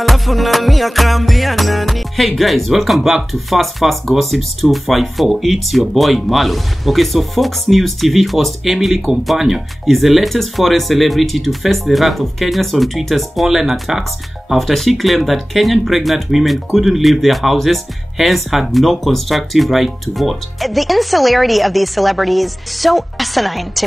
alafu nani akaambia nani Hey guys, welcome back to First-Fast Gossips 254. It's your boy Malo. Okay, so Fox News TV host Emily Compagno is the latest foreign celebrity to face the wrath of Kenyans on Twitter's online attacks after she claimed that Kenyan pregnant women couldn't leave their houses, hence had no constructive right to vote. The insularity of these celebrities so asinine to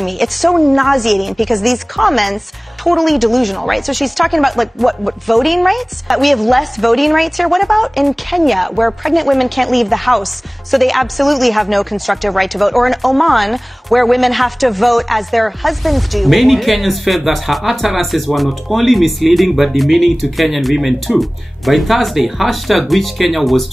me. It's so nauseating because these comments totally delusional, right? So she's talking about like what, what voting rights? Uh, we have less voting rights here. What about in Kenya where pregnant women can't leave the house, so they absolutely have no constructive right to vote, or in Oman where women have to vote as their husbands do? Many Kenyans felt that her utterances were not only misleading but demeaning to Kenyan women too. By Thursday, hashtag Which Kenya was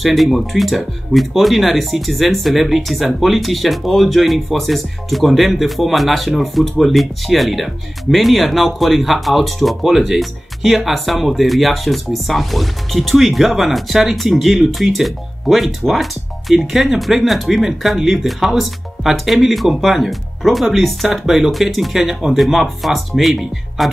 trending on Twitter, with ordinary citizens, celebrities, and politicians all joining forces to condemn the former National Football League cheerleader. Many are now calling her out to apologize. Here are some of the reactions we sampled. Kitui Governor Charity Ngilu tweeted, Wait, what? In Kenya, pregnant women can't leave the house? At Emily Compagno, probably start by locating Kenya on the map first maybe. At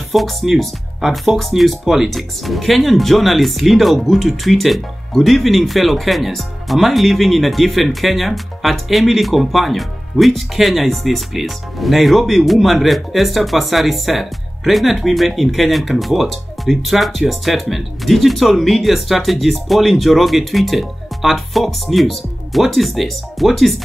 Fox News, at Fox News Politics. Kenyan journalist Linda Ogutu tweeted, Good evening fellow Kenyans. Am I living in a different Kenya? At Emily Compagno, which Kenya is this please? Nairobi woman rep Esther Passaris said, Pregnant women in Kenya can vote. Retract your statement. Digital media strategist Pauline Njoroge tweeted at Fox News, What is this? What is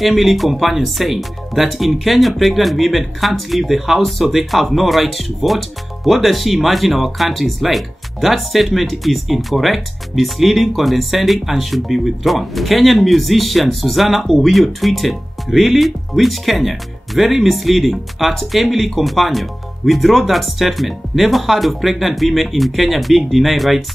Emily Compagno saying? That in Kenya pregnant women can't leave the house so they have no right to vote? What does she imagine our country is like? That statement is incorrect, misleading, condescending, and should be withdrawn. Kenyan musician Susanna Owiyo tweeted, Really? Which Kenya? Very misleading. At Emily Compagno, Withdraw that statement. Never heard of pregnant women in Kenya being denied rights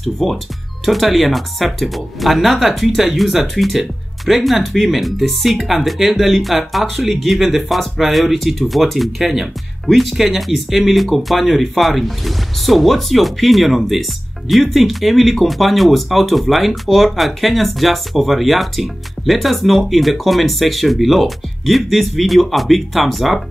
to vote. Totally unacceptable. Another Twitter user tweeted, Pregnant women, the sick, and the elderly are actually given the first priority to vote in Kenya. Which Kenya is Emily Compagno referring to? So, what's your opinion on this? Do you think Emily Compagno was out of line or are Kenyans just overreacting? Let us know in the comment section below. Give this video a big thumbs up,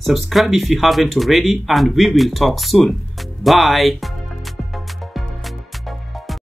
subscribe if you haven't already, and we will talk soon. Bye!